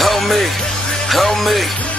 Help me. Help me.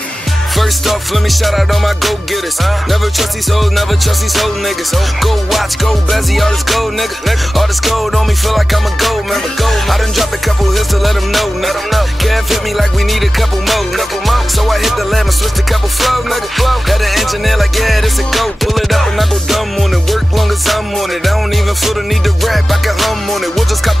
First off, let me shout out all my go getters. Never trust these hoes, never trust these hoe niggas. Go watch, go Bezzy, all this gold nigga. All this gold on me, feel like I'm a gold member. I done dropped a couple hits to let them know, nigga. Kev hit me like we need a couple more, nigga. So I hit the lamb and switched a couple flow, nigga. Had an engineer like, yeah, this a go. Pull it up and I go dumb on it. Work long as I'm on it. I don't even feel the need to rap, I can hum on it. We'll just the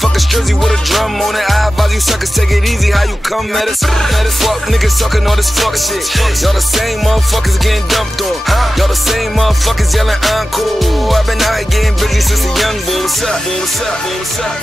motherfuckers jersey with a drum on it. I advise you suckers, take it easy, how you come at us. Fuck niggas talking all this fuck shit. Y'all the same motherfuckers getting dumped on. Y'all the same motherfuckers yelling encore. I've been out here getting busy since a young boy. What's up? What's up? What's up?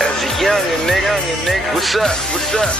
As a youngin' nigga. What's up? What's up?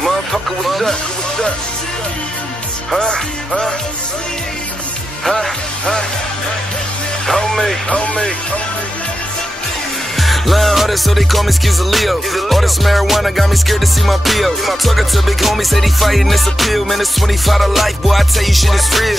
Motherfucker, what's up? What's up? Huh? Huh? Huh? Huh? Me, help me. Lying so they call me Skizaleo. All this marijuana got me scared to see my PO. Talking to big homie, said he fighting this appeal. Man, it's 25 to life, boy. I tell you, shit is real.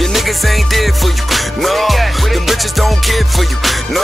Your niggas ain't dead for you. No, the bitches don't care for you. No,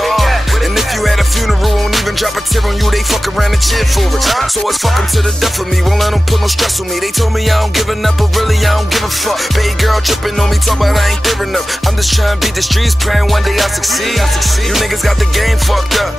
and if you at a funeral, won't even drop a tear on you. They fuck around and cheer for it. So it's fucking to the death of me. Won't let them put no stress on me. They told me I don't giving up, but really I don't give a fuck. Baby girl tripping on me, talk about I ain't there enough. I'm just trying to beat the streets, praying one day I succeed. You niggas got the game fucked up.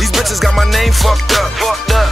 These bitches got my name fucked up.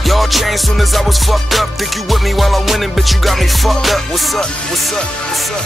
Y'all changed soon as I was fucked up. Think you with me while I'm winning, bitch, you got me fucked up. What's up? What's up? What's up?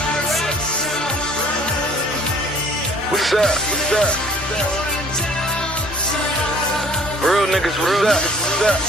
What's up? What's up? Real niggas, what's up? What's up?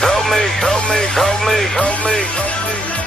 Help me, help me, help me, help me. Uh,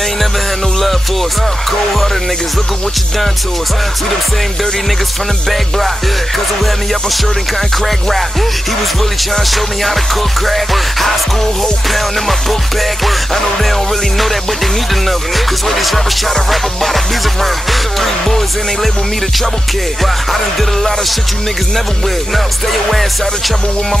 they ain't never had no love for us. Cold hearted niggas, look at what you done to us. We them same dirty niggas from the back block. Cause who had me up on shirt and kind crack rap. He was really trying to show me how to cook crack. High school, whole pound in my book bag. I know they don't really know that, but they need to know. Cause when these rappers try to rap about a bees around. Three boys and they label me the trouble kid. I done did a lot of shit you niggas never will. Stay your ass out of trouble when my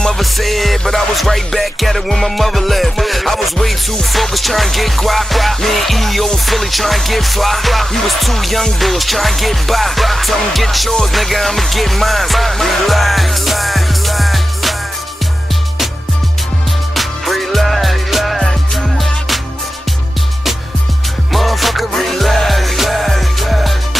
mother said. But I was right back at it when my mother left. Too focused trying to get guap. Me and E over Philly trying to get fly. We was two young bulls trying to get by.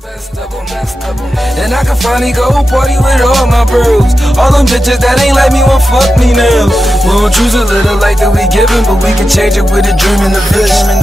And I can finally go party with all my bros. All them bitches that ain't like me won't fuck me now. We don't choose a little light that we giving, but we can change it with a dream and a vision.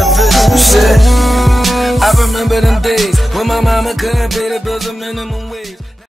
Shit. I remember them days when my mama couldn't pay the bills a minimum.